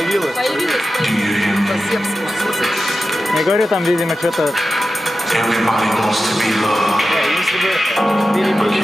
Появилось? Появилось. Я говорю, там, видимо, что-то... Если бы перебили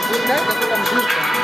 будет, да, какой там жирка.